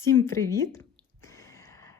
Всім привіт!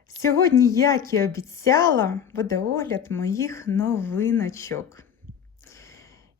Сьогодні, як і обіцяла, буде огляд моїх новиночок.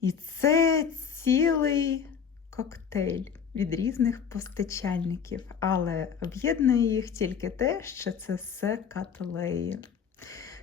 І це цілий коктейль від різних постачальників, але об'єднує їх тільки те, що це все котлеї.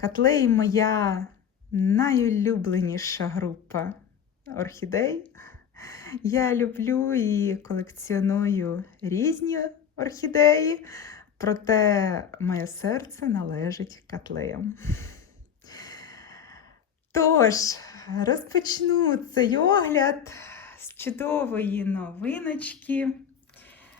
Котлеї моя найулюбленіша група орхідей. Я люблю і колекціоную різні орхідеї, проте моє серце належить котлеям. Тож, розпочну цей огляд з чудової новиночки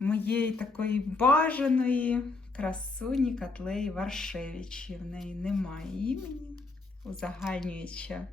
моєї такої бажаної красуні котлеї Варшевичі. В неї немає імені, узагальнююча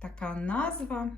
така назва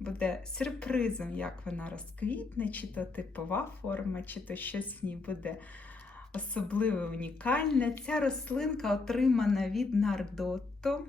буде сюрпризом, як вона розквітне, чи то типова форма, чи то щось в ній буде особливе, унікальне. Ця рослинка отримана від Нардотто.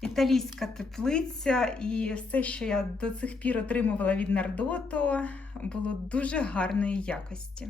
Італійська теплиця, і все, що я до цих пір отримувала від Нардото, було дуже гарної якості.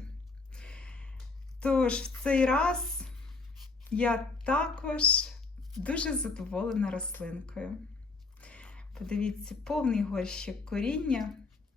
Тож, в цей раз я також дуже задоволена рослинкою. Подивіться, повний горщик коріння.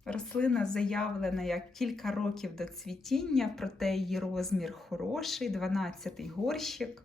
Рослина заявлена як кілька років до цвітіння, проте її розмір хороший, 12-й горщик.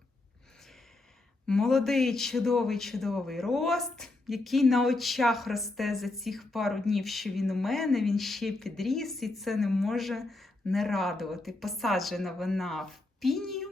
Молодий, чудовий, чудовий рост, який на очах росте за цих пару днів, що він у мене, він ще підріс, і це не може не радувати. Посаджена вона в пінію.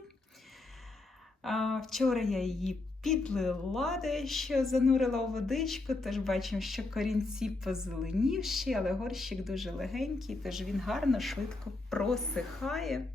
Вчора я її підлила дещо, занурила у водичку, тож бачимо, що корінці позеленівші, але горщик дуже легенький, тож він гарно, швидко просихає.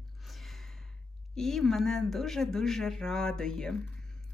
І мене дуже-дуже радує.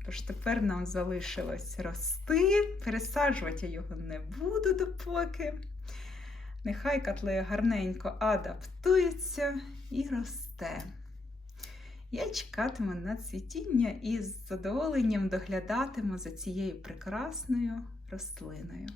Тож тепер нам залишилось рости. Пересаджувати я його не буду допоки. Нехай котлея гарненько адаптується і росте. Я чекатиму на цвітіння і з задоволенням доглядатиму за цією прекрасною рослиною.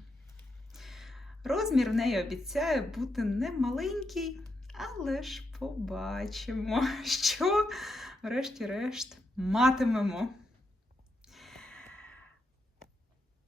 Розмір в неї обіцяє бути не маленький, але ж побачимо, що, врешті-решт, матимемо.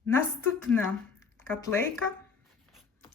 Наступна котлейка,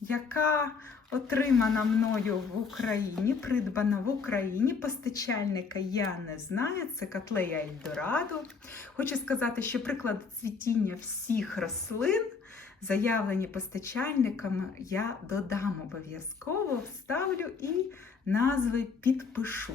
яка отримана мною в Україні, придбана в Україні. Постачальника я не знаю, це котлея Ельдорадо. Хочу сказати, що приклад цвітіння всіх рослин, заявлені постачальниками, я додам обов'язково, вставлю і назви підпишу.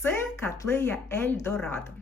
Це котлея Ельдорадо.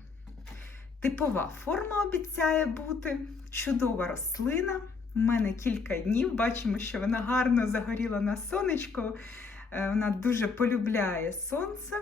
Типова форма обіцяє бути, чудова рослина. У мене кілька днів. Бачимо, що вона гарно загоріла на сонечко. Е, Вона дуже полюбляє сонце.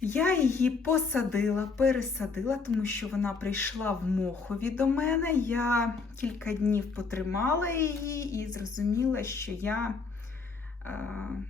Я її посадила, пересадила, тому що вона прийшла в мохові до мене. Я кілька днів потримала її і зрозуміла, що я е,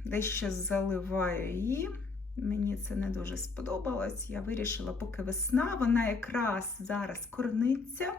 дещо заливаю її. Мені це не дуже сподобалось. Я вирішила, поки весна, вона якраз зараз корниться.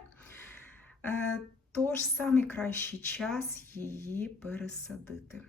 Е, Тож самий кращий час її пересадити.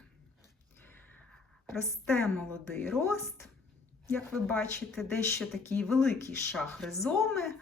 Росте молодий рост, як ви бачите, дещо такий великий шах ризоми.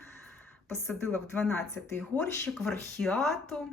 Посадила в 12-й горщик в архіату.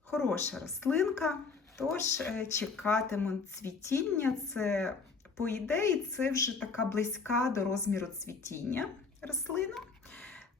Хороша рослинка, тож е, чекатиму цвітіння. Це, по ідеї, це вже така близька до розміру цвітіння рослина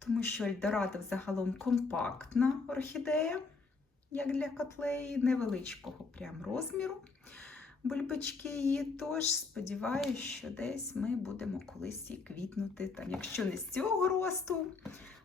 тому що Ельдорадо взагалом компактна орхідея, як для котлеї, невеличкого прям розміру бульбочки її. Тож сподіваюся, що десь ми будемо колись і квітнути. Там, якщо не з цього росту,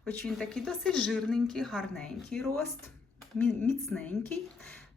хоч він такий досить жирненький, гарненький рост, міцненький.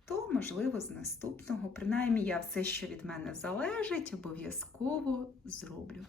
То, можливо, з наступного, принаймні, я все, що від мене залежить, обов'язково зроблю.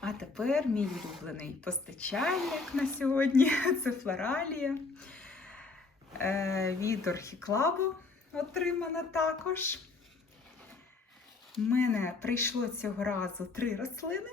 А тепер мій улюблений постачальник на сьогодні це флоралія від Орхіклабу отримана також. У мене прийшло цього разу три рослини,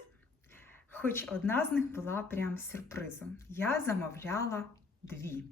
хоч одна з них була прям сюрпризом. Я замовляла дві.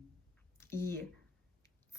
І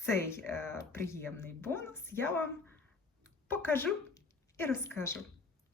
цей е, приємний бонус я вам покажу і розкажу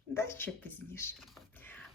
дещо пізніше.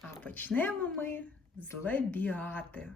А почнемо ми з лебіати.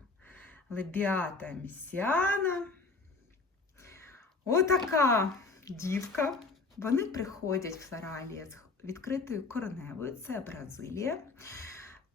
Лебіата місіана. Отака дівка. Вони приходять в Саралія з відкритою кореневою, це Бразилія.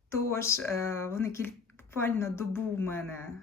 Тож е, вони буквально добу у мене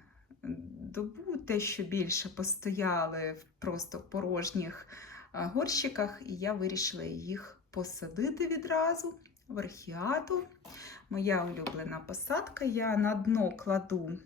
добу те, що більше постояли в просто порожніх е, горщиках, і я вирішила їх посадити відразу в архіату. Моя улюблена посадка. Я на дно кладу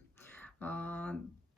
а,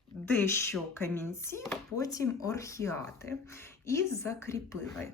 дещо камінців, потім орхіати і закріпила.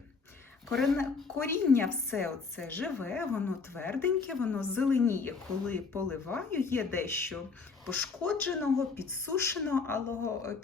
Коріння все оце живе, воно тверденьке, воно зеленіє, коли поливаю. Є дещо пошкодженого, підсушеного,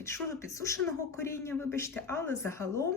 підсушеного коріння, вибачте, але загалом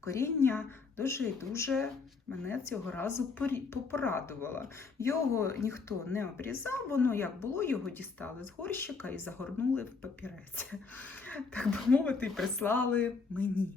коріння дуже і дуже мене цього разу попорадувала. Його ніхто не обрізав, воно як було, його дістали з горщика і загорнули в папірець. Так би мовити, і прислали мені.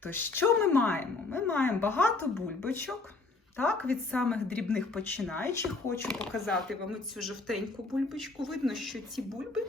То що ми маємо? Ми маємо багато бульбочок. Так, від самих дрібних починаючи, хочу показати вам цю жовтеньку бульбочку. Видно, що ці бульби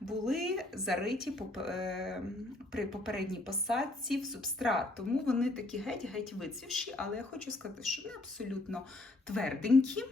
були зариті е, при попередній посадці в субстрат, тому вони такі геть-геть вицвівші, але я хочу сказати, що вони абсолютно тверденькі,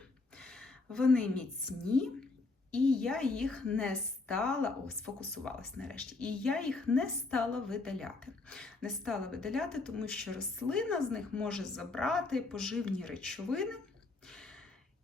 вони міцні, і я їх не стала, о, сфокусувалась нарешті, і я їх не стала видаляти. Не стала видаляти, тому що рослина з них може забрати поживні речовини.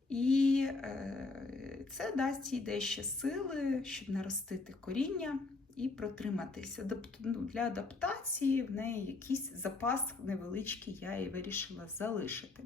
І е, це дасть їй дещо сили, щоб наростити коріння і протриматися. Ну, Для адаптації в неї якийсь запас невеличкий, я її вирішила залишити.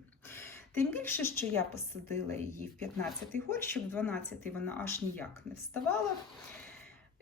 Тим більше, що я посадила її в 15-й горщик, в 12-й вона аж ніяк не вставала.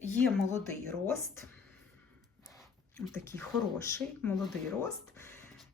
Є молодий рост, такий хороший молодий рост.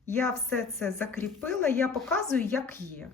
Я все це закріпила, я показую, як є.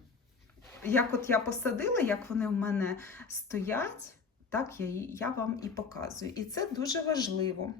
Як от я посадила, як вони в мене стоять, так я, я вам і показую. І це дуже важливо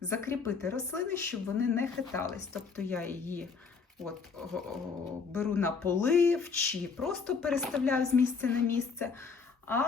закріпити рослини, щоб вони не хитались. Тобто я її от, беру на полив чи просто переставляю з місця на місце, а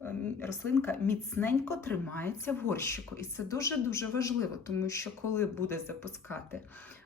ем, рослинка міцненько тримається в горщику. І це дуже-дуже важливо, тому що коли буде запускати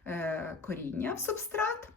е, коріння в субстрат,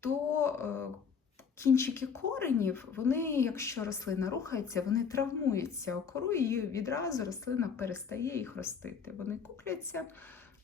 то е, кінчики коренів, вони, якщо рослина рухається, вони травмуються кору, і відразу рослина перестає їх ростити. Вони купляться,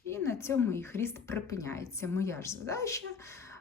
і на цьому їх ріст припиняється. Моя ж задача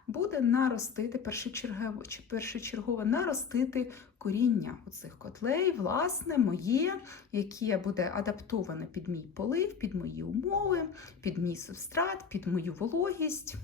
буде наростити першочергово, чи першочергово наростити коріння оцих котлей, власне, моє, яке буде адаптоване під мій полив, під мої умови, під мій субстрат, під мою вологість.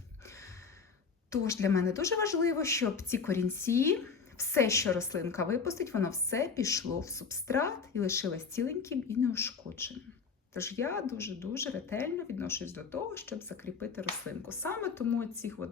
Тож для мене дуже важливо, щоб ці корінці, все, що рослинка випустить, воно все пішло в субстрат і лишилось ціленьким і неушкодженим. Тож я дуже-дуже ретельно відношусь до того, щоб закріпити рослинку. Саме тому цих от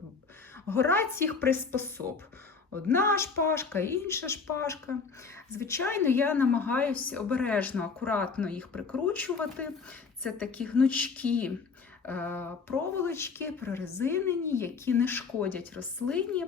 гора цих приспособ. Одна шпажка, інша шпажка. Звичайно, я намагаюся обережно, акуратно їх прикручувати. Це такі гнучкі е, проволочки, прорезинені, які не шкодять рослині.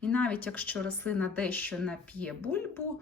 І навіть якщо рослина дещо нап'є бульбу,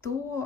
то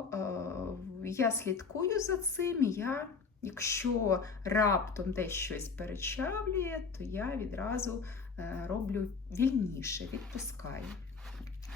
е, я слідкую за цим. Я, якщо раптом десь щось перечавлює, то я відразу е, роблю вільніше, відпускаю.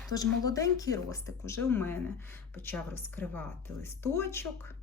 Тож молоденький ростик уже у мене почав розкривати листочок,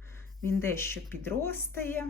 він дещо підростає.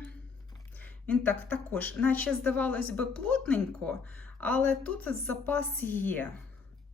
Він так також, наче здавалось би, плотненько, але тут запас є.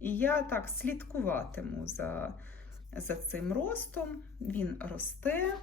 І я так слідкуватиму за, за цим ростом. Він росте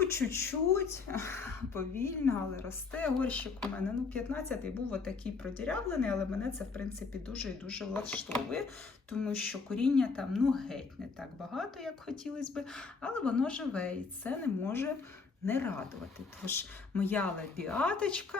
по чуть-чуть, повільно, але росте. Горщик у мене ну, 15-й був отакий продірявлений, але мене це, в принципі, дуже і дуже влаштовує, тому що коріння там ну, геть не так багато, як хотілося би, але воно живе і це не може не радувати. Тож моя лабіаточка,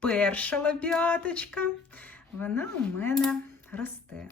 перша лабіаточка, вона у мене росте.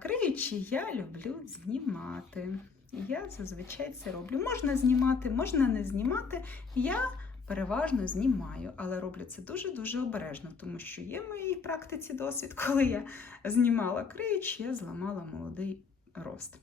Криючи, я люблю знімати. Я зазвичай це роблю. Можна знімати, можна не знімати. Я переважно знімаю, але роблю це дуже-дуже обережно, тому що є в моїй практиці досвід, коли я знімала криючі, я зламала молодий рост.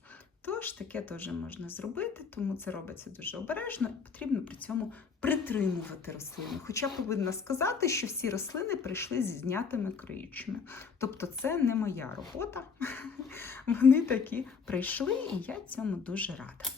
Тож таке теж можна зробити, тому це робиться дуже обережно потрібно при цьому притримувати рослини. Хоча повинна сказати, що всі рослини прийшли зі знятими криючими. Тобто це не моя робота. Вони такі прийшли, і я цьому дуже рада.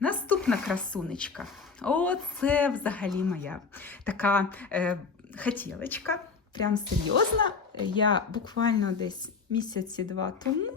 Наступна красунечка. О, це взагалі моя така е, хотілочка. Прям серйозна. Я буквально десь місяці два тому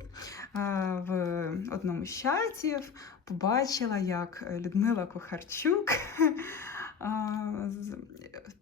в одному з чатів побачила, як Людмила Кухарчук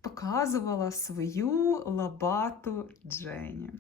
показувала свою лабату Джені.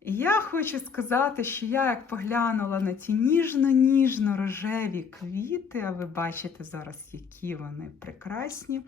І я хочу сказати, що я як поглянула на ті ніжно-ніжно рожеві квіти, а ви бачите зараз, які вони прекрасні,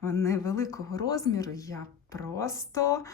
вони великого розміру. Я просто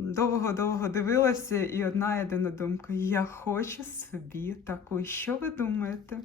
довго-довго дивилася, і одна єдина думка: я хочу собі таку. Що ви думаєте?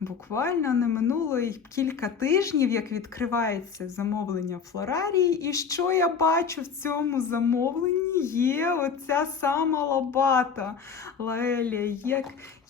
Буквально не минуло й кілька тижнів, як відкривається замовлення Флорарії, і що я бачу в цьому замовленні? Є оця сама лобата Лаелія. Як,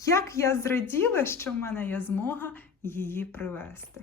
як я зраділа, що в мене є змога її привезти.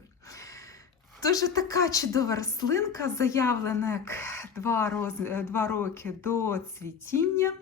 Дуже така чудова рослинка, заявлена як два, роз... два роки до цвітіння.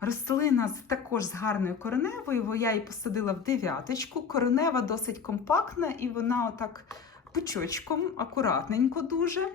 Рослина також з гарною кореневою, бо я її посадила в дев'яточку. Коренева досить компактна і вона отак пучочком, акуратненько дуже.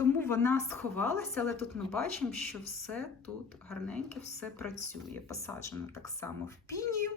Тому вона сховалася, але тут ми бачимо, що все тут гарненьке, все працює. Посаджено так само в пінію.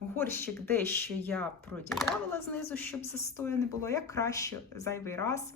Горщик дещо я проділявила знизу, щоб застою не було. Я краще зайвий раз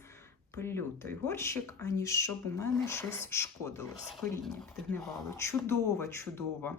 пилю той горщик, аніж щоб у мене щось шкодило, з коріння підгнивало. Чудова, чудова,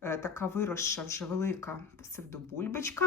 е, така виросша вже велика псевдобульбочка.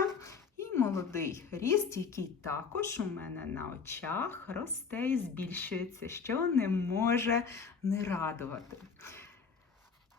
Молодий ріст, який також у мене на очах росте і збільшується, що не може не радувати.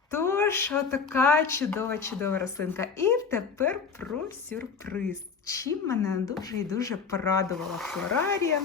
Тож, отака чудова, чудова рослинка. І тепер про сюрприз. Чим мене дуже і дуже порадувала Флорарія.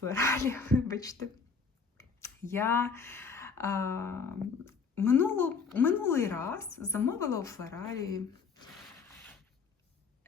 Флоралія, вибачте. Я а, минуло, минулий раз замовила у Флорарії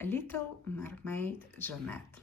Little Mermaid Jeanette.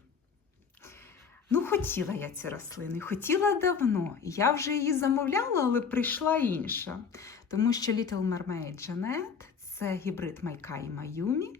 Ну, хотіла я ці рослини, хотіла давно. Я вже її замовляла, але прийшла інша. Тому що Little Mermaid Jeanette – це гібрид Майка і Майюмі.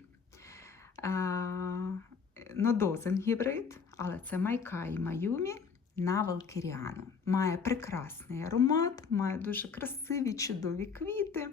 Нодозен гібрид, але це Майка і Майюмі на Валкіріану. Має прекрасний аромат, має дуже красиві, чудові квіти.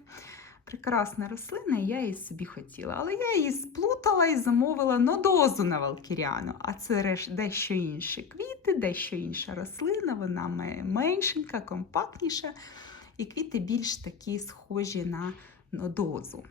Прекрасна рослина, і я її собі хотіла. Але я її сплутала і замовила нодозу на Валкіріану. А це дещо інші квіти, дещо інша рослина. Вона меншенька, компактніша, і квіти більш такі схожі на нодозу.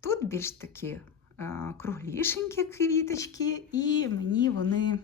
Тут більш такі е, круглішенькі квіточки, і мені вони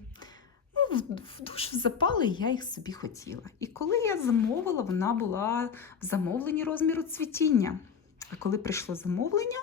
ну, в душу запали, я їх собі хотіла. І коли я замовила, вона була в замовленні розміру цвітіння. А коли прийшло замовлення,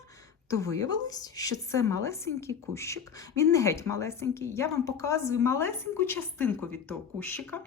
то виявилось, що це малесенький кущик. Він не геть малесенький. Я вам показую малесеньку частинку від того кущика,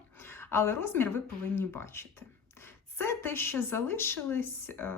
але розмір ви повинні бачити. Це те, що залишилось, е...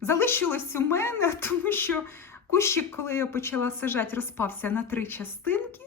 залишилось у мене, тому що кущик, коли я почала сажати, розпався на три частинки.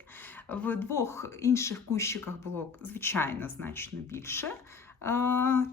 В двох інших кущиках було, звичайно, значно більше е...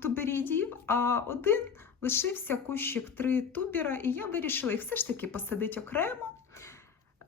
туберідів, а один лишився кущик три тубіра, і я вирішила їх все ж таки посадити окремо.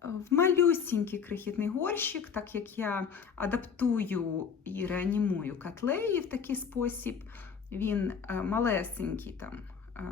В малюсінький крихітний горщик, так як я адаптую і реанімую котлеї в такий спосіб, він е, малесенький там е,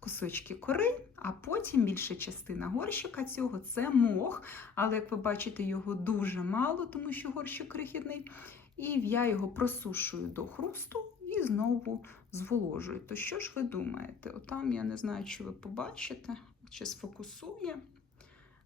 кусочки кори, а потім більша частина горщика цього це мох. Але як ви бачите, його дуже мало, тому що горщик крихітний. І я його просушую до хрусту і знову зволожую. То що ж ви думаєте? Отам я не знаю, чи ви побачите, чи сфокусує.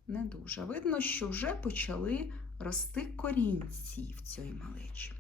Не дуже. Видно, що вже почали рости корінці в цій малечі.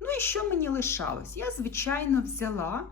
Ну і що мені лишалось? Я, звичайно, взяла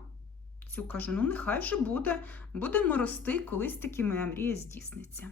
цю кажу, ну нехай вже буде, будемо рости, колись таки моя мрія здійсниться.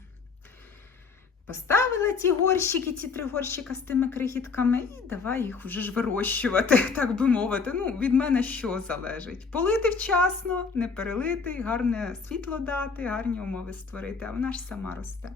Поставила ті горщики, ці три горщика з тими крихітками, і давай їх вже ж вирощувати, так би мовити. Ну, від мене що залежить? Полити вчасно, не перелити, гарне світло дати, гарні умови створити, а вона ж сама росте.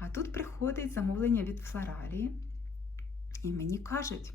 А тут приходить замовлення від флоралії, і мені кажуть: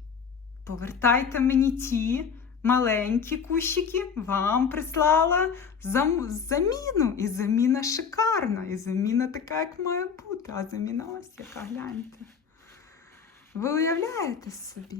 повертайте мені ті маленькі кущики, вам прислала зам... заміну. І заміна шикарна, і заміна така, як має бути. А заміна ось яка, гляньте. Ви уявляєте собі?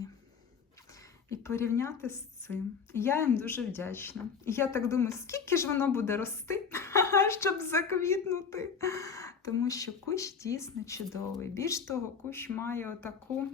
І порівняти з цим. Я їм дуже вдячна. І я так думаю, скільки ж воно буде рости, щоб заквітнути. Тому що кущ дійсно чудовий. Більш того, кущ має отаку,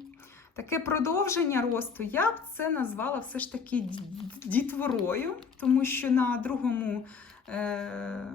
таке продовження росту. Я б це назвала все ж таки дітворою, тому що на другому е-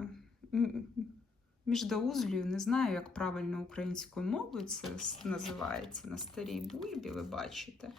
міждоузлію, не знаю, як правильно українською мовою це називається на старій бульбі, ви бачите.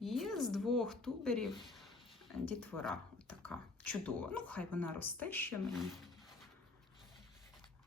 Є з двох туберів е, дітвора. Така чудова. Ну, хай вона росте ще мені.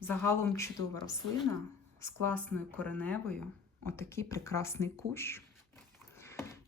Загалом чудова рослина з класною кореневою. Отакий прекрасний кущ.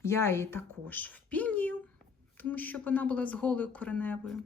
Я її також впінію, тому що вона була з голою кореневою.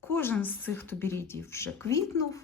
Кожен з цих тубірідів вже квітнув.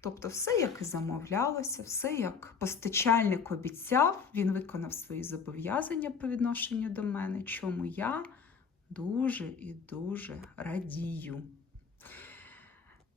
Тобто, все, як і замовлялося, все, як постачальник обіцяв, він виконав свої зобов'язання по відношенню до мене, чому я дуже і дуже радію.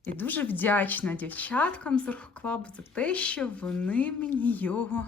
І дуже вдячна дівчаткам з Орхоклабу за те, що вони мені його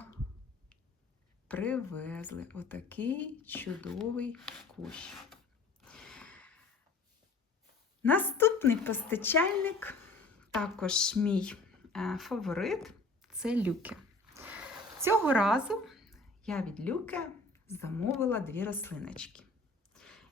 привезли. Отакий чудовий кущ. Наступний постачальник, також мій е, фаворит, це люки. Цього разу я від люки замовила дві рослиночки.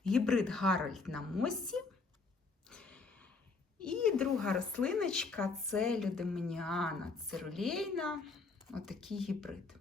Гібрид Гарольд на мосі і друга рослиночка це людемоніана цирулейна, отакий гібрид.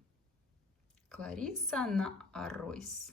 Кларіса на Аройс.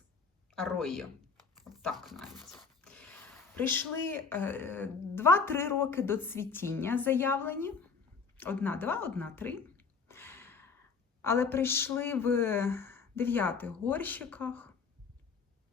Аройо. Отак навіть. Прийшли 2-3 роки до цвітіння заявлені. Одна-два, одна-три. Але прийшли в дев'ятих горщиках.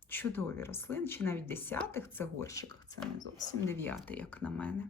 Чудові рослини, чи навіть десятих це горщиках, це не зовсім дев'ятий, як на мене.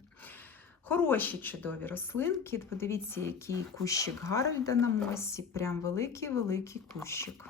Хороші чудові рослинки. Подивіться, який кущик Гарольда на мосі. Прям великий-великий кущик.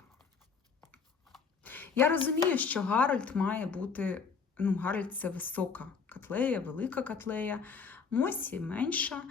Я розумію, що Гарольд має бути. Ну, Гарольд це висока котлея, велика котлея. Мосі менша.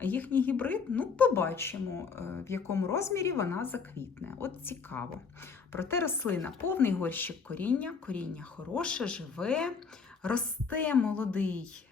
Їхній гібрид, ну, побачимо, е, в якому розмірі вона заквітне. От цікаво. Проте рослина повний горщик коріння, коріння хороше, живе, росте молодий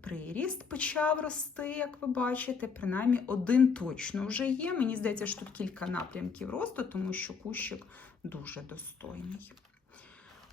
приріст, почав рости, як ви бачите. Принаймні один точно вже є. Мені здається, що тут кілька напрямків росту, тому що кущик дуже достойний.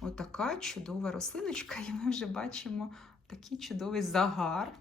Отака чудова рослиночка, і ми вже бачимо такий чудовий загар.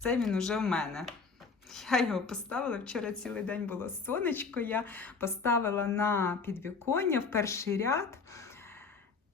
Це він уже в мене. Я його поставила. Вчора цілий день було сонечко. Я поставила на підвіконня в перший ряд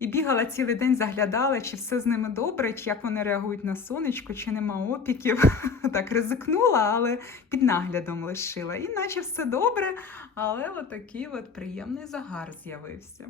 і бігала цілий день, заглядала, чи все з ними добре, чи як вони реагують на сонечко, чи нема опіків. Так ризикнула, але під наглядом лишила. І наче все добре, але отакий от приємний загар з'явився.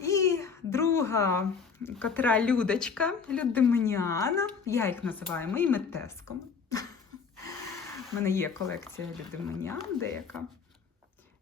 І друга, котра Людочка, Людемоніана, я їх називаю моїми тесками. У мене є колекція Людемоніан деяка.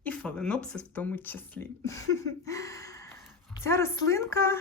І фаленопсис в тому числі. Ця рослинка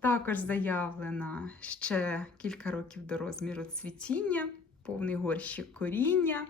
також заявлена ще кілька років до розміру цвітіння, повний горщик коріння.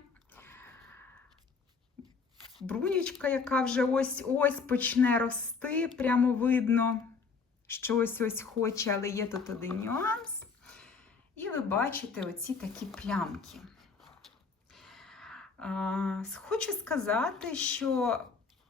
Брунічка, яка вже ось-ось почне рости, прямо видно, що ось-ось хоче, але є тут один нюанс. І ви бачите оці такі плямки. Хочу сказати, що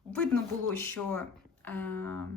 видно було, що е,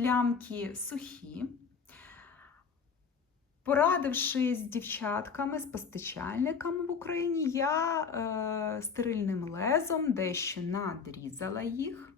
плямки сухі. Порадившись з дівчатками, з постачальниками в Україні, я е, стерильним лезом дещо надрізала їх.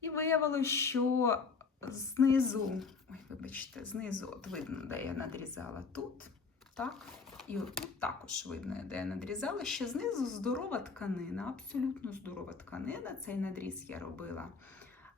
І виявилося, що знизу, ой, вибачте, знизу, от видно, де я надрізала тут, так, І тут також видно, де я надрізала, що знизу здорова тканина, абсолютно здорова тканина. Цей надріз я робила,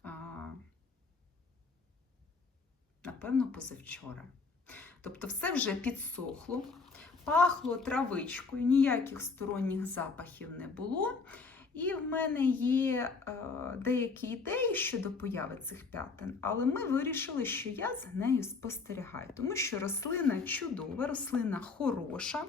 а, напевно, позавчора. Тобто все вже підсохло, пахло травичкою, ніяких сторонніх запахів не було. І в мене є е, деякі ідеї щодо появи цих п'ятен, але ми вирішили, що я за нею спостерігаю, тому що рослина чудова, рослина хороша.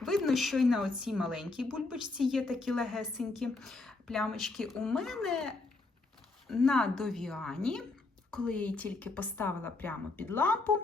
Видно, що і на оцій маленькій бульбочці є такі легесенькі плямочки. У мене на довіані, коли я її тільки поставила прямо під лампу,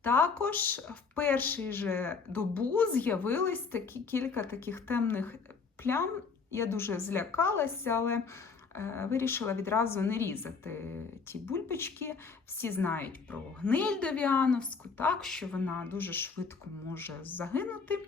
також в перший же добу з'явились такі кілька таких темних плям. Я дуже злякалася, але е, вирішила відразу не різати ті бульбочки. Всі знають про гниль довіановську, так, що вона дуже швидко може загинути.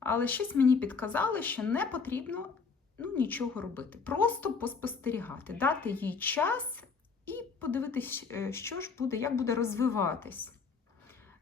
Але щось мені підказало, що не потрібно ну, нічого робити. Просто поспостерігати, дати їй час і подивитись, е, що ж буде, як буде розвиватись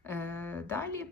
е, далі.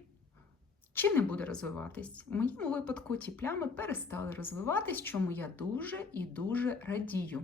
Чи не буде розвиватись? У моєму випадку ті плями перестали розвиватись, чому я дуже і дуже радію.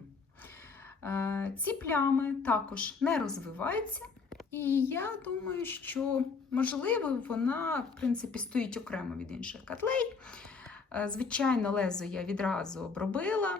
Е, Ці плями також не розвиваються, і я думаю, що, можливо, вона, в принципі, стоїть окремо від інших котлей. Звичайно, лезо я відразу обробила.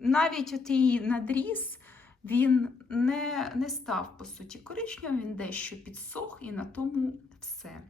Навіть от її надріз він не, не став, по суті, коричневим, він дещо підсох і на тому все.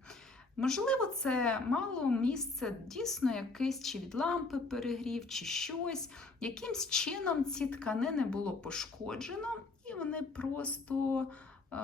Можливо, це мало місце дійсно якийсь чи від лампи перегрів, чи щось. Якимсь чином ці тканини було пошкоджено, і вони просто е,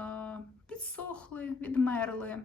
підсохли, відмерли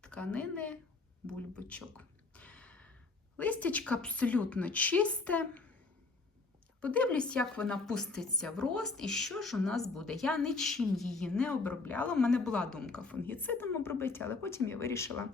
тканини бульбочок. Листячка абсолютно чисте. Подивлюсь, як вона пуститься в рост і що ж у нас буде. Я нічим її не обробляла. У мене була думка фунгіцидом обробити, але потім я вирішила,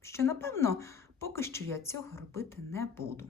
що, напевно, поки що я цього робити не буду.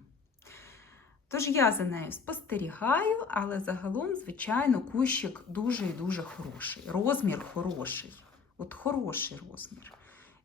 Тож я за нею спостерігаю, але загалом, звичайно, кущик дуже і дуже хороший. Розмір хороший. От хороший розмір.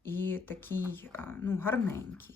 І такий ну, гарненький.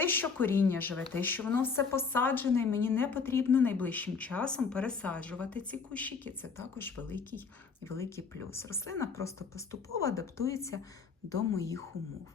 Те, що коріння живе, те, що воно все посаджене, і мені не потрібно найближчим часом пересаджувати ці кущики, це також великий великий плюс. Рослина просто поступово адаптується до моїх умов.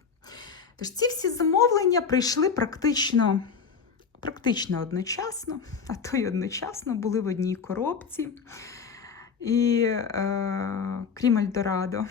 Тож ці всі замовлення прийшли практично практично одночасно, а то й одночасно були в одній коробці. І е, крім Ельдорадо.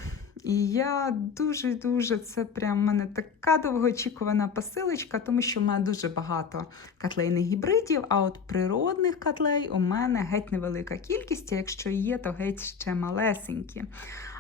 І я дуже-дуже це прям в мене така довгоочікувана посилочка, тому що в мене дуже багато котлейних гібридів, а от природних котлей у мене геть невелика кількість, а якщо є, то геть ще малесенькі.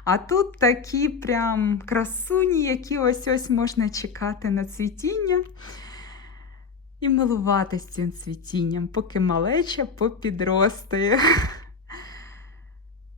А тут такі прям красуні, які ось ось можна чекати на цвітіння. І милуватися цим цвітінням, поки малеча попідростає.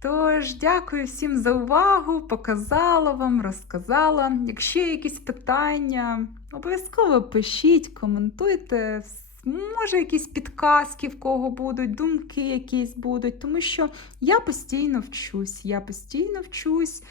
Тож, дякую всім за увагу, показала вам, розказала. Якщо є якісь питання, обов'язково пишіть, коментуйте. Може, якісь підказки в кого будуть, думки якісь будуть, тому що я постійно вчусь, я постійно вчусь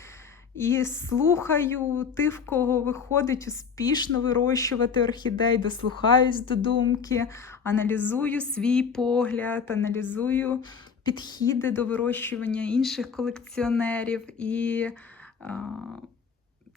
і слухаю тих, в кого виходить успішно вирощувати орхідей, дослухаюсь до думки, аналізую свій погляд, аналізую підходи до вирощування інших колекціонерів. І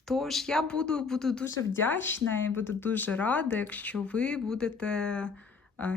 тож я буду, буду дуже вдячна і буду дуже рада, якщо ви будете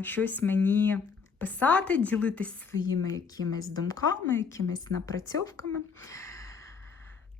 щось мені писати, ділитись своїми якимись думками, якимись напрацьовками.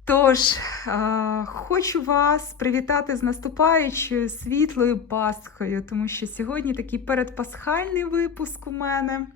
Тож, хочу вас привітати з наступаючою світлою Пасхою, тому що сьогодні такий передпасхальний випуск у мене.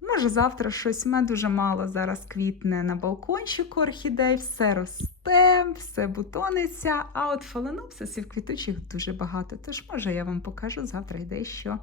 Може, завтра щось. Мене дуже мало зараз квітне на балкончику орхідей, все росте, все бутониться, а от фаленопсисів квітучих дуже багато. Тож, може, я вам покажу завтра й дещо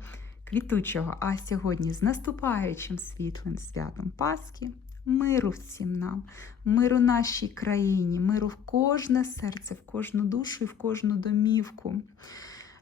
квітучого. А сьогодні з наступаючим світлим святом Пасхи, миру всім нам, миру нашій країні, миру в кожне серце, в кожну душу і в кожну домівку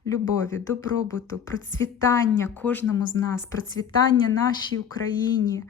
любові, добробуту, процвітання кожному з нас, процвітання нашій Україні.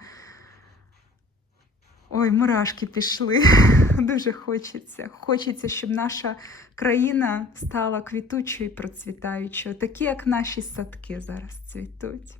Ой, мурашки пішли. Дуже хочеться. Хочеться, щоб наша країна стала квітучою і процвітаючою, такі, як наші садки зараз цвітуть.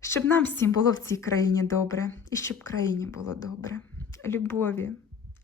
Щоб нам всім було в цій країні добре, і щоб країні було добре. Любові,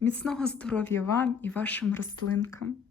міцного здоров'я вам і вашим рослинкам.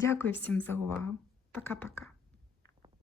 Дякую всім за увагу. Пока-пока.